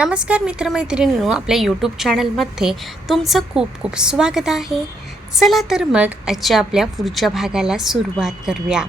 नमस्कार मित्रमैत्रिणींनो आपल्या यूट्यूब चॅनलमध्ये तुमचं खूप खूप स्वागत आहे. चला तर मग आजच्या आपल्या पुढच्या भागाला सुरुवात करूया.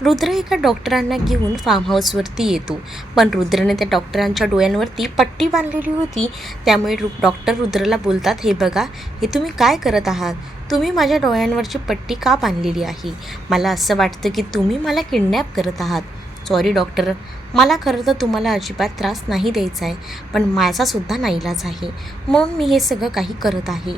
रुद्र एका डॉक्टरांना घेऊन फार्म हाऊसवरती येतो. पण रुद्रने त्या डॉक्टरांच्या डोळ्यांवरती पट्टी बांधलेली होती. त्यामुळे रु डॉक्टर रुद्रला बोलतात हे बघा हे तुम्ही काय करत आहात? तुम्ही माझ्या डोळ्यांवरची पट्टी का बांधलेली आहे? मला असं वाटतं की तुम्ही मला किडनॅप करत आहात. सॉरी डॉक्टर मला खरं तर तुम्हाला अजिबात त्रास नाही द्यायचा आहे पण माझासुद्धा नाईलाज आहे. म्हणून मी हे सगळं काही करत आहे.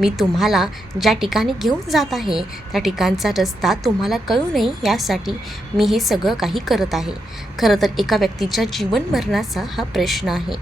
मी तुम्हाला ज्या ठिकाणी घेऊन जात आहे त्या ठिकाणचा रस्ता तुम्हाला कळू नये यासाठी मी हे सगळं काही करत आहे. खरं तर एका व्यक्तीच्या जीवन मरणाचा हा प्रश्न आहे.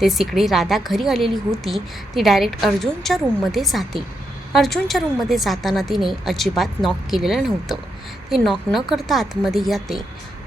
ते सिकडे राधा घरी आलेली होती. ती डायरेक्ट अर्जुनच्या रूममध्ये जाते. अर्जुनच्या रूममध्ये जाताना तिने अजिबात नॉक केलेलं नव्हतं. ती नॉक न करता आतमध्ये येते.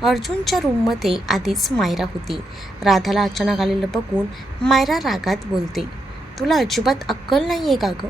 अर्जुनच्या रूममध्ये आधीच मायरा होती. राधाला अचानक आलेलं बघून मायरा रागात बोलते तुला अजिबात अक्कल नाही आहे का गं?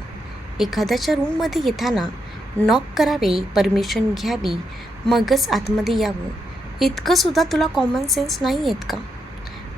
एखाद्याच्या रूममध्ये येताना नॉक करावे परमिशन घ्यावी मगच आतमध्ये यावं इतकंसुद्धा तुला कॉमन सेन्स नाही आहेत का?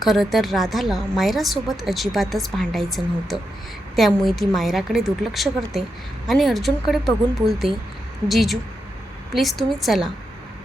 खरं तर राधाला मायरासोबत अजिबातच भांडायचं नव्हतं. त्यामुळे ती मायराकडे दुर्लक्ष करते आणि अर्जुनकडे बघून बोलते जिजू प्लीज तुम्ही चला.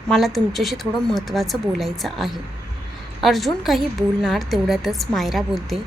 मला तुमच्याशी थोडं महत्त्वाचं बोलायचं आहे. अर्जुन काही बोलणार तेवढ्यातच मायरा बोलते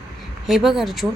हे बघ अर्जुन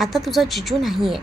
आता तुझा जिजू नाही आहे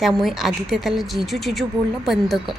त्यामुळे आधी ते त्याला जिजू जिजू बोलणं बंद कर.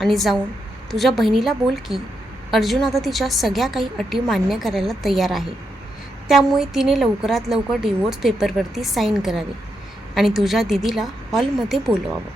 आणि जाऊन तुझ्या बहिणीला बोल की अर्जुन आता तिच्या सगळ्या काही अटी मान्य करायला तयार आहे त्यामुळे तिने लवकरात लवकर डिवोर्स पेपरवरती साईन करावी आणि तुझ्या दिदीला हॉलमध्ये बोलवावं.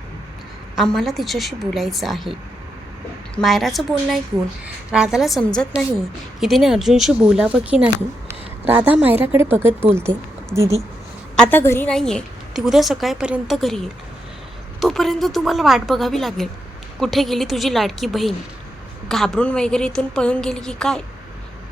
आम्हाला तिच्याशी बोलायचं आहे. मायराचं बोलणं ऐकून राधाला समजत नाही की तिने अर्जुनशी बोलावं की नाही. राधा मायराकडे बघत बोलते दीदी आता घरी नाही आहे ती उद्या सकाळपर्यंत घरी येईल. तोपर्यंत तुम्हाला वाट बघावी लागेल. कुठे गेली तुझी लाडकी बहीण? घाबरून वगैरे इथून पळून गेली की काय?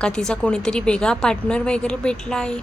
का तिचा कोणीतरी वेगळा पार्टनर वगैरे भेटला आहे?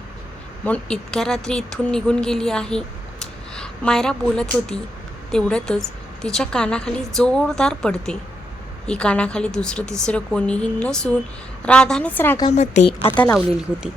म्हणून इतक्या रात्री इथून निघून गेली आहे. मायरा बोलत होती तेवढ्यातच तिच्या कानाखाली जोरदार पडते. ही कानाखाली दुसरं तिसरं कोणीही नसून राधानेच रागामध्ये आता लावलेली होती.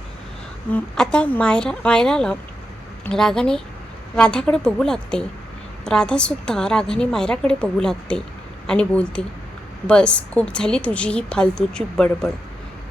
आता मायरा मायराला रागाने राधाकडे बघू लागते. राधासुद्धा रागाने मायराकडे बघू लागते आणि बोलते बस खूप झाली तुझी ही फालतूची बडबड.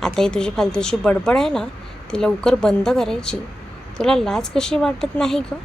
आता ही तुझी फालतूची बडबड आहे ना ती लवकर बंद करायची. तुला लाज कशी वाटत नाही गं?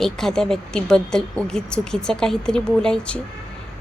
एखाद्या व्यक्तीबद्दल उगीच चुकीचं काहीतरी बोलायची.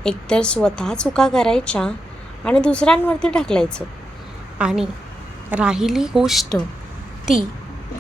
एकतर स्वतः चुका करायच्या आणि दुसऱ्यांवरती ढकलायचं. आणि राहिली गोष्ट ती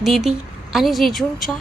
दीदी आणि जिजूंच्या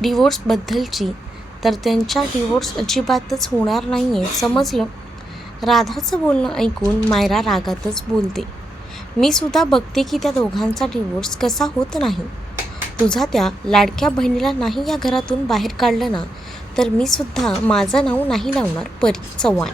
डिवोर्सबद्दलची तर त्यांच्या डिवोर्स अजिबातच होणार नाही आहे समजलं? राधाचं बोलणं ऐकून मायरा रागातच बोलते. मी सुद्धा बघते की त्या दोघांचा डिवोर्स कसा होत नाही. तुझा त्या लाडक्या बहिणीला नाही या घरातून बाहेर काढलं ना तर मी सुद्धा माझं नाव नाही लावणार परी चव्हाण.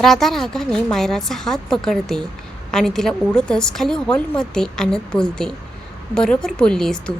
राधा रागाने मायराचा हात पकडते आणि तिला ओढतच खाली हॉलमध्ये आणत बोलते. बरोबर बोललीस तू.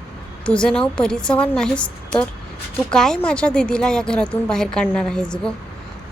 तुझं नाव परी चव्हाण नाहीस तर? तू काय माझ्या दीदीला या घरातून बाहेर काढणार आहेस गं?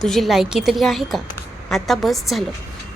तुझी लायकी तरी आहे का? आता बस झालं.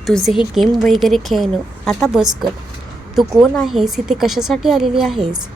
तुझे हे गेम वगैरे खेळणं आता बस कर. तू कोण आहेस? इथे कशासाठी आलेली आहेस?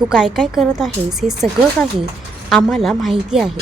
तू काय काय करत आहेस? हे सगळं काही आम्हाला माहिती आहे.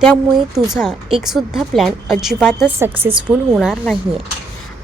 त्यामुळे तुझा एकसुद्धा प्लॅन अजिबातच सक्सेसफुल होणार नाही आहे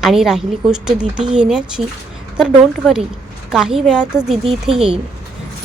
आणि राहिली गोष्ट दिदी येण्याची तर डोंट वरी काही वेळातच दिदी इथे येईल.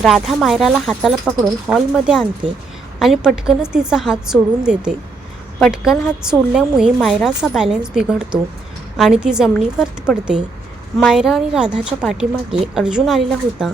राधा मायराला हाताला पकडून हॉलमध्ये आणते आणि पटकनच तिचा हात सोडून देते. पटकन हात सोडल्यामुळे मायराचा बॅलन्स बिघडतो आणि ती जमिनीवर पडते. मायरा आणि राधाच्या पाठीमागे अर्जुन आलेला होता.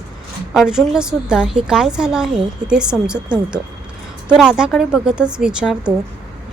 अर्जुनला सुद्धा हे काय झालं आहे हे ते समजत नव्हतं. तो राधाकडे बघतच विचारतो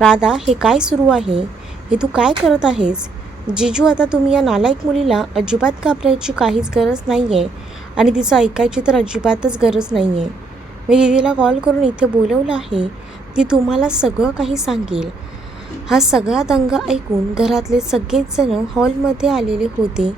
राधा हे काय सुरू आहे? हे तू काय करत आहेस? जिजू आता तुम्ही या नालायक मुलीला अजिबात घाबरायची काहीच गरज नाही आहे आणि तिचं ऐकायची तर अजिबातच गरज नाही आहे मी दीदीला कॉल करून इथे बोलवलं आहे. ती तुम्हाला सगळं काही सांगेल. हा सगळा दंगा ऐकून घरातले सगळेचजण हॉलमध्ये आलेले होते.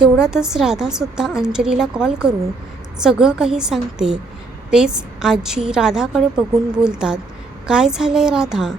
तेवढ्यातच राधासुद्धा अंजलीला कॉल करून सगळं काही सांगते. तेच आजी राधाकडे बघून बोलतात काय झालं आहे राधा?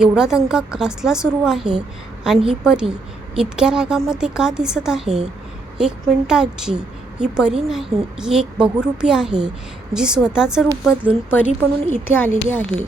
एवढा दंगा कसला सुरू आहे? आणि ही परी इतक्या रागामध्ये का दिसत आहे? एक मिनटं आजी ही परी नाही ही एक बहुरूपी आहे जी स्वतःचं रूप बदलून परी बनून इथे आलेली आहे.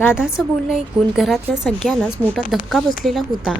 राधाचं बोलणं ऐकून घरातल्या सगळ्यांनाच मोठा धक्का बसलेला होता.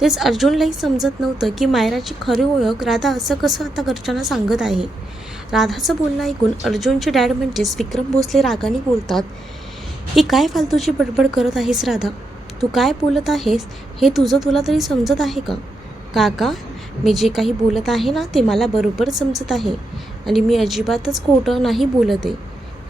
तेच अर्जुनलाही समजत नव्हतं की मायराची खरी ओळख राधा असं कसं आता घरच्यांना सांगत आहे. राधाचं बोलणं ऐकून अर्जुनचे डॅड म्हणजेच विक्रम भोसले रागाने बोलतात ही काय फालतूची बडबड करत आहेस राधा? तू काय बोलत आहेस? हे तुझं तुला तरी समजत आहे का? काका मी जे काही बोलत आहे ना ते मला बरोबर समजत आहे आणि मी अजिबातच खोटं नाही बोलत आहे.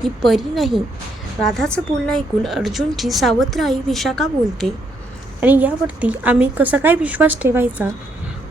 ही परी नाही. राधाचं बोलणं ऐकून अर्जुनची सावत्र आई विशाखा बोलते आणि यावरती आम्ही कसा काय विश्वास ठेवायचा?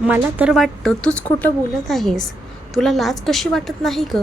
मला तर वाटतं तूच खोटं बोलत आहेस. तुला लाज कशी वाटत नाही ग?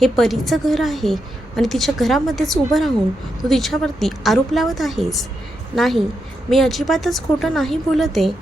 हे परीचं घर आहे आणि तिच्या घरामध्येच उभं राहून तू तिच्यावरती आरोप लावत आहेस. नाही मी अजिबातच खोटं नाही बोलत आहे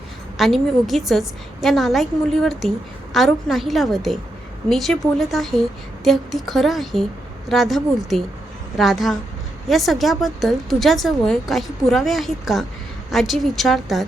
आणि मी उगीच या नालायक मुलीवरती आरोप नाही लावत. आहे मी जे बोलत आहे ते अगदी खरं आहे राधा बोलते. राधा या सगळ्याबद्दल तुझ्याजवळ काही पुरावे आहेत का? आजी विचारतात.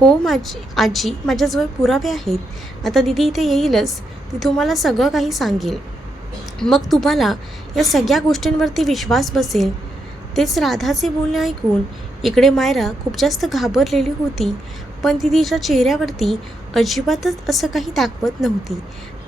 हो माझी आजी माझ्याजवळ पुरावे आहेत. आता दिदी इथे येईलच ती तुम्हाला सगळं काही सांगेल. मग तुम्हाला या सगळ्या गोष्टींवरती विश्वास बसेल. तेच राधाचे बोलणे ऐकून इकडे मायरा खूप जास्त घाबरलेली होती पण ती तिच्या चेहऱ्यावरती अजिबातच असं काही दाखवत नव्हती.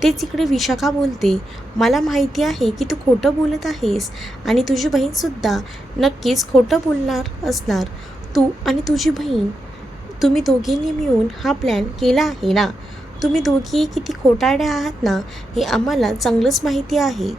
तेच इकडे विशाखा बोलते मला माहिती आहे की तू खोटं बोलत आहेस आणि तुझी बहीणसुद्धा नक्कीच खोटं बोलणार असणार. तू आणि तुझी बहीण तुम्ही दोघींनी मिळून हा प्लॅन केला आहे ना? तुम्ही दोघीही किती खोटारड्या आहात ना हे आम्हाला चांगलंच माहिती आहे.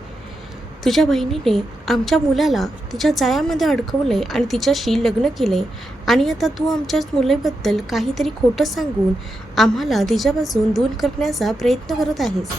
तुझ्या बहिणीने आमच्या मुलाला तिच्या जायामध्ये अडकवलं आहे आणि तिच्याशी लग्न केलं आहे आणि आता तू आमच्याच मुलीबद्दल काहीतरी खोटं सांगून आम्हाला तिच्यापासून दूर करण्याचा प्रयत्न करत आहेस.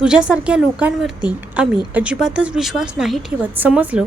तुझ्यासारख्या लोकांवरती आम्ही अजिबातच विश्वास नाही ठेवत समजलं?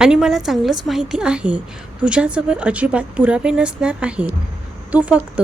आणि मला चांगलंच माहिती आहे तुझ्याजवळ अजिबात पुरावे नसणार आहेत. तू फक्त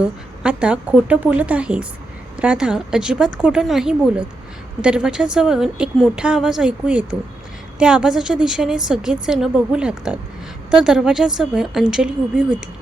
आता खोटं बोलत आहेस. राधा अजिबात खोटं नाही बोलत. दरवाजाजवळ एक मोठा आवाज ऐकू येतो. त्या आवाजाच्या दिशेने सगळेच जण बघू लागतात. तर दरवाजाजवळ अंजली उभी होती.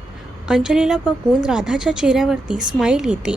अंजलीला बघून राधाच्या चेहऱ्यावरती स्माईल येते.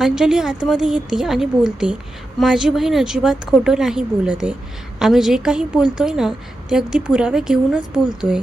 अंजली आतमध्ये येते आणि बोलते माझी बहीण अजिबात खोटं नाही बोलत आहे. आम्ही जे काही बोलतोय ना ते अगदी पुरावे घेऊनच बोलतोय.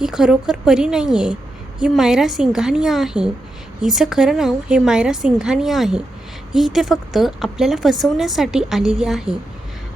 ही खरोखर परी नाही आहे ही मायरा सिंघानिया आहे. हिचं खरं नाव हे मायरा सिंघानिया आहे. ही इथे फक्त आपल्याला फसवण्यासाठी आलेली आहे.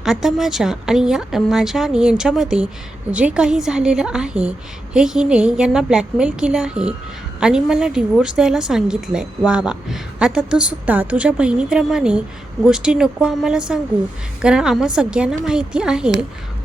आता माझ्या आणि या माझ्या आणि यांच्यामध्ये जे काही झालेलं आहे हे हिने यांना ब्लॅकमेल केलं आहे आणि मला डिवोर्स द्यायला सांगितलं आहे वा वा. आता तू सुद्धा तुझ्या बहिणीप्रमाणे गोष्टी नको आम्हाला सांगू कारण आम्हा सगळ्यांना माहिती आहे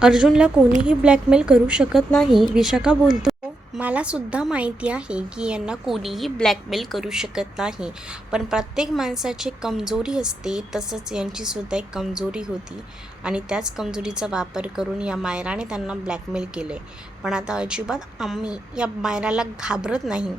अर्जुनला कोणीही ब्लॅकमेल करू शकत नाही. विशाखा बोलतो मला सुद्धा माहिती आहे की यांना कोणीही ब्लॅकमेल करू शकत नाही. पण प्रत्येक माणसाची कमजोरी असते तसंच यांचीसुद्धा एक कमजोरी होती. आणि त्याच कमजोरीचा वापर करून या मायराने त्यांना ब्लॅकमेल केले पण आता अजिबात आम्ही या मायराला घाबरत नाही.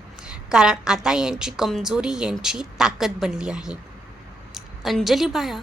कारण आता यांची कमजोरी यांची ताकद बनली आहे. अंजली बाया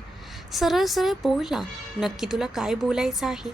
सरळ सरळ बोल ना नक्की तुला काय बोलायचं आहे?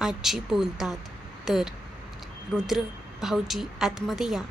आजी बोलतात तर. रुद्र भाऊजी आतमध्ये या.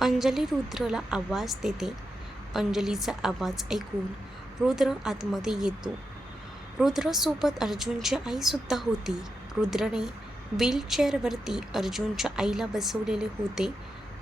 अंजली रुद्रला आवाज देते. अंजलीचा आवाज ऐकून रुद्र आतमध्ये येतो. रुद्रसोबत अर्जुनची आईसुद्धा होती. रुद्रने व्हीलचेअरवरती अर्जुनच्या आईला बसवलेले होते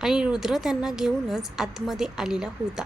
आणि रुद्र त्यांना घेऊनच आतमध्ये आलेला होता.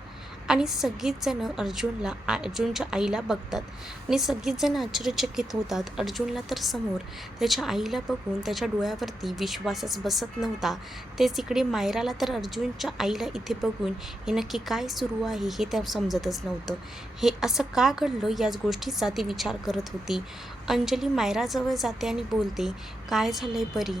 आणि सगळीच अर्जुनला अर्जुनच्या आईला बघतात. आणि सगळीचजण आश्चर्यचकित होतात. अर्जुनला तर समोर त्याच्या आईला बघून त्याच्या डोळ्यावरती विश्वासच बसत नव्हता. तेच इकडे मायराला तर अर्जुनच्या आईला इथे बघून हे नक्की काय सुरू आहे हे त्या समजतच नव्हतं. हे असं का घडलं याच गोष्टीचा ती विचार करत होती. अंजली मायराजवळ जाते आणि बोलते काय झालं आहे परी?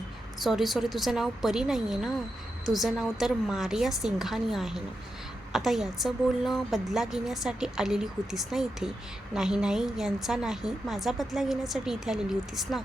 सॉरी सॉरी तुझं नाव परी नाही आहे ना? तुझं नाव तर मारिया सिंघानी आहे ना? आता याचं बोलणं बदला घेण्यासाठी आलेली होतीस ना इथे? नाही नाही यांचा नाही माझा बदला घेण्यासाठी इथे आलेली होतीस ना?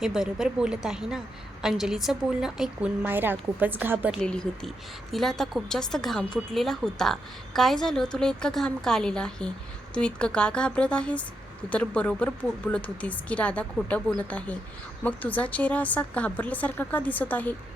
मी बरोबर बोलत आहे ना? अंजलीचं बोलणं ऐकून मायरा खूपच घाबरलेली होती. तिला आता खूप जास्त घाम फुटलेला होता. काय झालं? तुला इतका घाम का आलेला आहे? तू इतकं का घाबरत आहेस? तू तर बरोबर बो बोलत होतीस की राधा खोटं बोलत आहे. मग तुझा चेहरा असा घाबरल्यासारखा का दिसत आहे?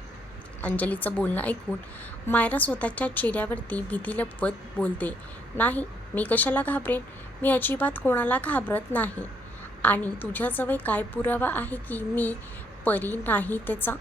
अंजलीचं बोलणं ऐकून मायरा स्वतःच्या चेहऱ्यावरती भीती लपवत बोलते नाही मी कशाला घाबरेन? मी अजिबात कोणाला घाबरत नाही. आणि तुझ्याजवळ काय पुरावा आहे की मी परी नाही त्याचा?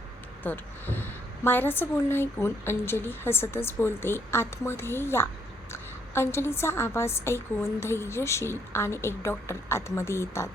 तर मायराचं बोलणं ऐकून अंजली हसतच बोलते आतमध्ये या. अंजलीचा आवाज ऐकून धैर्यशील आणि एक डॉक्टर आतमध्ये येतात.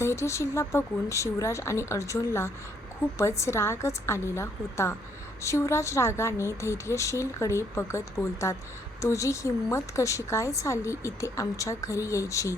धैर्यशीलला बघून शिवराज आणि अर्जुनला खूपच रागच आलेला होता. शिवराज रागाने धैर्यशीलकडे बघत बोलतात तुझी हिंमत कशी काय झाली इथे आमच्या घरी यायची?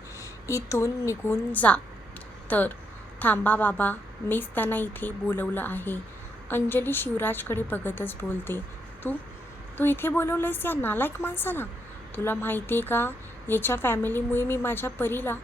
इथून निघून जा. तर थांबा बाबा मीच त्यांना इथे बोलवलं आहे. अंजली शिवराजकडे बघतच बोलते तू तू इथे बोलवलंयस या नालायक माणसाला? तुला माहिती आहे का याच्या फॅमिलीमुळे मी माझ्या परीला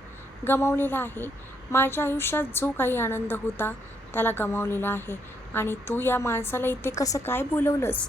गमावलेला आहे. माझ्या आयुष्यात जो काही आनंद होता त्याला गमावलेला आहे. आणि तू या माणसाला इथे कसं काय बोलवलंस?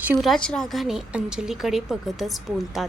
शिवराज रागाने अंजलीकडे बघतच बोलतात.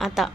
आता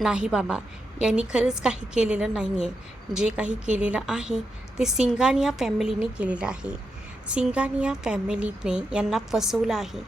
नाही बाबा यांनी खरंच काही केलेलं नाही आहे जे काही केलेलं आहे ते सिंगानिया फॅमिलीने केलेलं आहे. सिंगानिया फॅमिलीने यांना फसवलं आहे.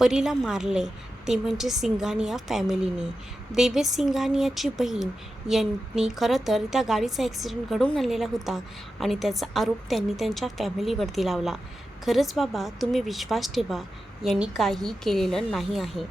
परीला मारले ते म्हणजे सिंगानिया फॅमिलीने. देवेश सिंगानियाची बहीण यांनी खरं तर त्या गाडीचा ॲक्सिडेंट घडवून आणलेला होता आणि त्याचा आरोप त्यांनी त्यांच्या फॅमिलीवरती लावला. खरंच बाबा तुम्ही विश्वास ठेवा यांनी काही केलेलं नाही आहे.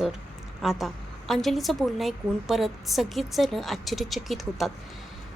तर आता अंजलीचं बोलणं ऐकून परत सगळीच जण आश्चर्यचकित होतात.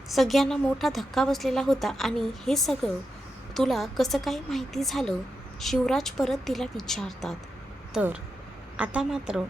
सगळ्यांना मोठा धक्का बसलेला होता आणि हे सगळं तुला कसं काय माहिती झालं? शिवराज परत तिला विचारतात. तर आता मात्र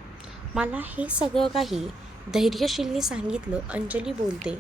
मला हे सगळं काही धैर्यशीलने सांगितलं अंजली बोलते.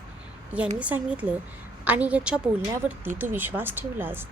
यांनी सांगितलं आणि याच्या बोलण्यावरती तू विश्वास ठेवलास?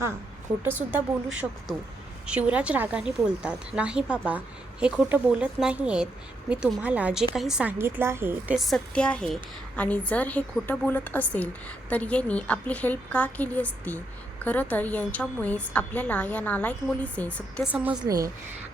हां खोटंसुद्धा बोलू शकतो. शिवराज रागाने बोलतात नाही बाबा हे खोटं बोलत नाही आहेत मी तुम्हाला जे काही सांगितलं आहे ते सत्य आहे. आणि जर हे खोटं बोलत असेल तर यांनी आपली हेल्प का केली असती? खरं तर यांच्यामुळेच आपल्याला या नालायक मुलीचे सत्य समजले.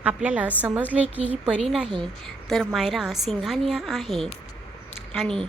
आपल्याला समजले की ही परी नाही तर मायरा सिंघानिया आहे. आणि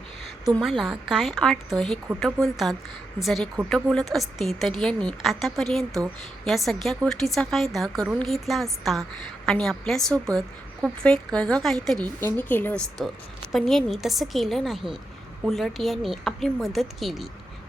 तुम्हाला काय आटतं हे खोटं बोलतात? जर हे खोटं बोलत असते तर यांनी आतापर्यंत या सगळ्या गोष्टीचा फायदा करून घेतला असता. आणि आपल्यासोबत खूप वेगळं काहीतरी यांनी केलं असतं. पण यांनी तसं केलं नाही. उलट यांनी आपली मदत केली.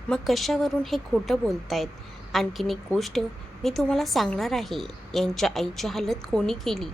मग कशावरून हे खोटं बोलतायत? आणखीन एक गोष्ट मी तुम्हाला सांगणार आहे. यांच्या आईची हालत कोणी केली?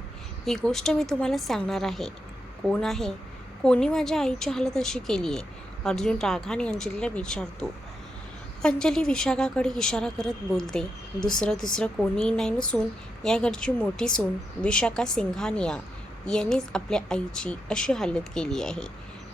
ही गोष्ट मी तुम्हाला सांगणार आहे. कोण आहे? कोणी माझ्या आईची हालत अशी केली आहे? अर्जुन राघाने अंजलीला विचारतो. अंजली विशाखाकडे इशारा करत बोलते दुसरं दुसरं कोणीही नाही नसून या घरची मोठी सून विशाखा सिंघानिया यांनीच आपल्या आईची अशी हालत केली आहे.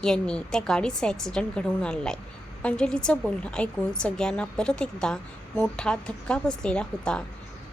यांनी त्या गाडीचा ॲक्सिडेंट घडवून आणला आहे अंजलीचं बोलणं ऐकून सगळ्यांना परत एकदा मोठा धक्का बसलेला होता.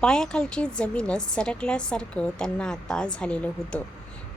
पायाखालची जमीनच सरकल्यासारखं त्यांना आता झालेलं होतं.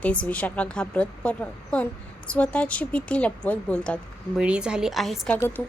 तेच विशाखा घाबरत पर पण स्वतःची भीती लपवत बोलतात वेळी झाली आहेस का ग तू?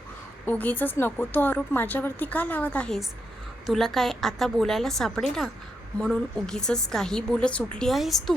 उगीच नको तो आरोप माझ्यावरती का लावत आहेस? तुला काय आता बोलायला सापडे ना? म्हणून उगीच काही बोलत सुटली आहेस तू?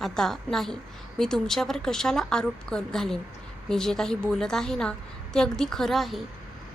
आता नाही मी तुमच्यावर कशाला आरोप कर घालेन? मी जे काही बोलत आहे ना ते अगदी खरं आहे.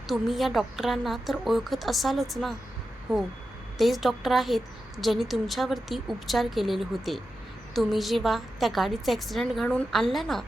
तुम्ही या डॉक्टरांना तर ओळखत असालच ना? हो तेच डॉक्टर आहेत ज्यांनी तुमच्यावरती उपचार केलेले होते. तुम्ही जेव्हा त्या गाडीचा ॲक्सिडेंट घडून आणला ना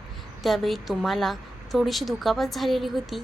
त्यावेळी तुम्हाला थोडीशी दुखापत झालेली होती.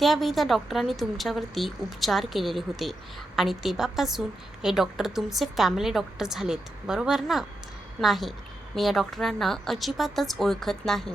त्यावेळी त्या डॉक्टरांनी तुमच्यावरती उपचार केलेले होते आणि तेव्हापासून हे डॉक्टर तुमचे फॅमिली डॉक्टर झालेत बरोबर ना? नाही मी या डॉक्टरांना अजिबातच ओळखत नाही.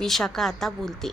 विशाखा आता बोलते.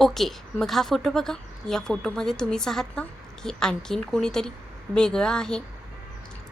ओके मग हा फोटो बघा. या फोटोमध्ये तुम्हीच आहात ना की आणखीन कोणीतरी वेगळं आहे.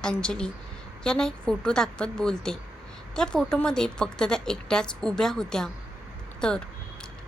अंजली यांना एक फोटो दाखवत बोलते. त्या फोटोमध्ये फक्त त्या एकट्याच उभ्या होत्या. तर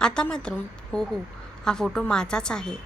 आता मात्र हो हो हा फोटो माझाच आहे.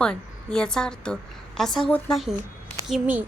पण याचा अर्थ असा होत नाही की मी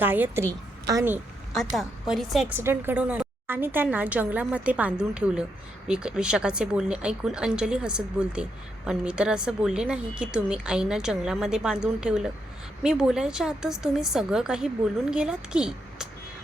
गायत्री आणि आता परीचा ॲक्सिडेंट घडवून आणि त्यांना जंगलामध्ये बांधून ठेवलं. विक विशाखाचे बोलणे ऐकून अंजली हसत बोलते पण मी तर असं बोलले नाही की तुम्ही आईना जंगलामध्ये बांधून ठेवलं. मी बोलायच्या आतच तुम्ही सगळं काही बोलून गेलात की?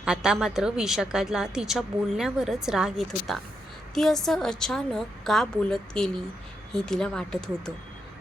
आता मात्र विशाखाला तिच्या बोलण्यावरच राग येत होता. ती असं अचानक का बोलत गेली हे तिला वाटत होतं.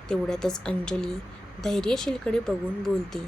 तेवढ्यातच अंजली धैर्यशीलकडे बघून बोलते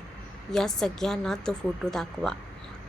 या सगळ्यांना तो फोटो दाखवा.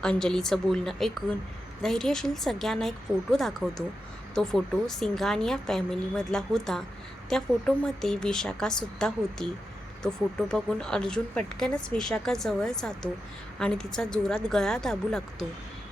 अंजलीचं बोलणं ऐकून धैर्यशील सगळ्यांना एक फोटो दाखवतो. तो फोटो सिंगानिया फॅमिलीमधला होता. त्या फोटोमध्ये विशाखासुद्धा होती. तो फोटो बघून अर्जुन पटकनच विशाखाजवळ जातो आणि तिचा जोरात गळा दाबू लागतो.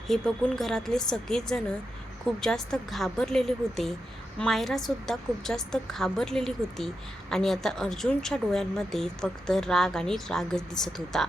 हे बघून घरातले सगळेजणं खूप जास्त घाबरलेले होते. मायरासुद्धा खूप जास्त घाबरलेली होती आणि आता अर्जुनच्या डोळ्यांमध्ये फक्त राग आणि रागच दिसत होता.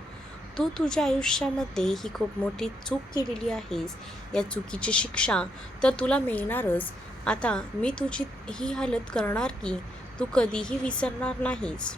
तू तुझ्या आयुष्यामध्ये ही खूप मोठी चूक केलेली आहेस. या चुकीची शिक्षा तर तुला मिळणारच. आता मी तुझी ही हालत करणार की तू कधीही विसरणार नाहीस.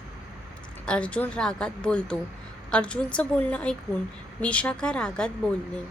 अर्जुन रागात बोलतो. अर्जुनचं बोलणं ऐकून विशाखा रागात बोलले.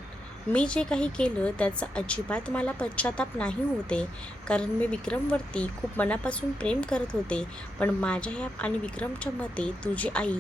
मी जे काही केलं त्याचा अजिबात मला पश्चाताप नाही होते कारण मी विक्रमवरती खूप मनापासून प्रेम करत होते. पण माझ्या ह्या आणि विक्रमच्या मते तुझी आई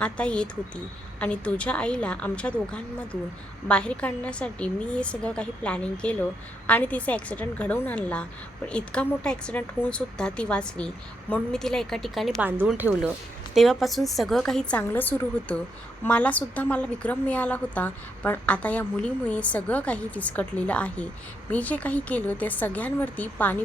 आता येत होती. आणि तुझ्या आईला आमच्या दोघांमधून बाहेर काढण्यासाठी मी हे सगळं काही प्लॅनिंग केलं आणि तिचा ॲक्सिडेंट घडवून आणला. पण इतका मोठा ॲक्सिडेंट होऊनसुद्धा ती वाचली. म्हणून मी तिला एका ठिकाणी बांधून ठेवलं. तेव्हापासून सगळं काही चांगलं सुरू होतं. मलासुद्धा मला विक्रम मिळाला होता. पण आता या मुलीमुळे सगळं काही विस्कटलेलं आहे. मी जे काही केलं त्या सगळ्यांवरती पाणी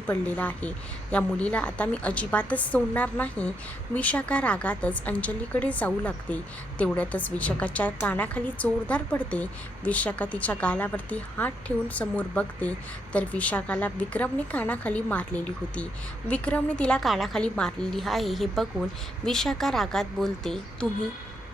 पडलेलं आहे. या मुलीला आता मी अजिबातच सोडणार नाही. मी शाका रागातच अंजलीकडे जाऊ लागते. तेवढ्यातच विशाखाच्या कानाखाली जोरदार पडते. विशाखा तिच्या गालावरती हात ठेवून समोर बघते. तर विशाखाला विक्रमने कानाखाली मारलेली होती. विक्रमने तिला कानाखाली मारलेली आहे हे बघून विशाखा रागात बोलते तुम्ही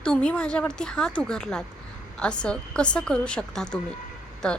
तुम्ही माझ्यावरती हात उघडलात असं कसं करू शकता तुम्ही? तर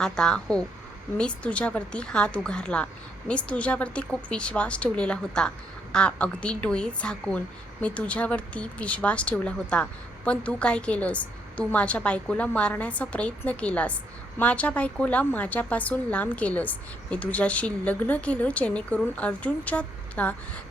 आता हो मीच तुझ्यावरती हात उघारला मीच तुझ्यावरती खूप विश्वास ठेवलेला होता. आ अगदी डोळे झाकून मी तुझ्यावरती विश्वास ठेवला होता. पण तू काय केलंस? तू माझ्या बायकोला मारण्याचा प्रयत्न केलास. माझ्या बायकोला माझ्यापासून लांब केलंस. मी तुझ्याशी लग्न केलं जेणेकरून अर्जुनच्या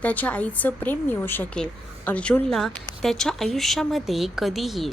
त्याच्या आईचं प्रेम मिळू शकेल. अर्जुनला त्याच्या आयुष्यामध्ये कधीही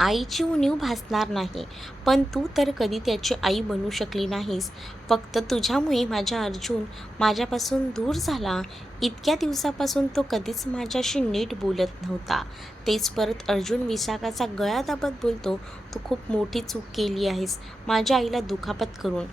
आईची उणीव भासणार नाही. पण तू तर कधी त्याची आई बनू शकली नाहीस. फक्त तुझ्यामुळे माझा अर्जुन माझ्यापासून दूर झाला. इतक्या दिवसापासून तो कधीच माझ्याशी नीट बोलत नव्हता. तेच परत अर्जुन विसाकाचा गळा दाबत बोलतो तू खूप मोठी चूक केली आहेस. माझ्या आईला दुखापत करून.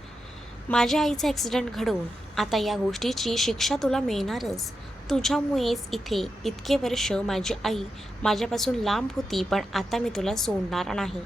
माझ्या आईचा ॲक्सिडेंट घडवून. आता या गोष्टीची शिक्षा तुला मिळणारच. तुझ्यामुळेच इथे इतके वर्ष माझी आई माझ्यापासून लांब होती पण आता मी तुला सोडणार नाही.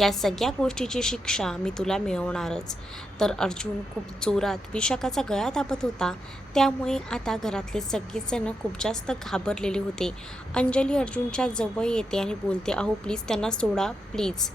या सगळ्या गोष्टीची शिक्षा मी तुला मिळवणारच. तर अर्जुन खूप जोरात विशाखाचा गळा दाबत होता. त्यामुळे आता घरातले सगळेजण खूप जास्त घाबरलेले होते. अंजली अर्जुनच्या जवळ येते आणि बोलते अहो प्लीज त्यांना सोडा प्लीज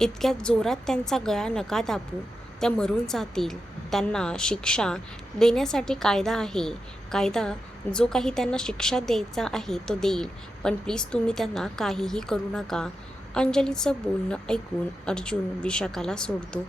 इतक्या जोरात त्यांचा गळा नका दाबू त्या मरून जातील. त्यांना शिक्षा देण्यासाठी कायदा आहे. कायदा जो काही त्यांना शिक्षा द्यायचा आहे तो देईल. पण प्लीज तुम्ही त्यांना काहीही करू नका. अंजलीचं बोलणं ऐकून अर्जुन विशाखाला सोडतो.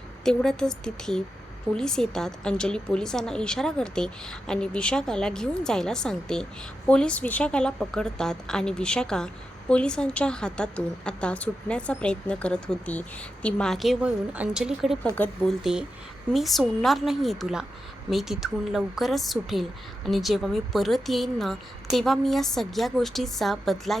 तेवढ्यातच तिथे पोलीस येतात. अंजली पोलिसांना इशारा करते आणि विशाखाला घेऊन जायला सांगते. पोलीस विशाखाला पकडतात आणि विशाखा पोलिसांच्या हातातून आता सुटण्याचा प्रयत्न करत होती. ती मागे वळून अंजलीकडे बघत बोलते मी सोडणार नाही आहे तुला. मी तिथून लवकरच सुटेल आणि जेव्हा मी परत येईन ना तेव्हा मी या सगळ्या गोष्टीचा बदला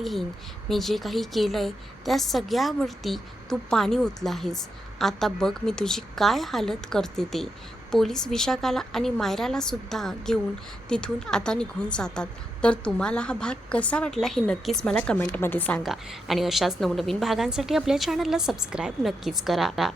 घेईन. मी जे काही केलं आहे त्या सगळ्यावरती तू पाणी ओतलं आहेस. आता बघ मी तुझी काय हालत करते ते. पोलीस विशाखाला आणि मायराला सुद्धा घेऊन तिथून आता निघून जातात. तर तुम्हाला हा भाग कसा वाटला हे नक्कीच मला कमेंटमध्ये सांगा. आणि अशाच नवनवीन भागांसाठी आपल्या चॅनलला सबस्क्राईब नक्कीच करा.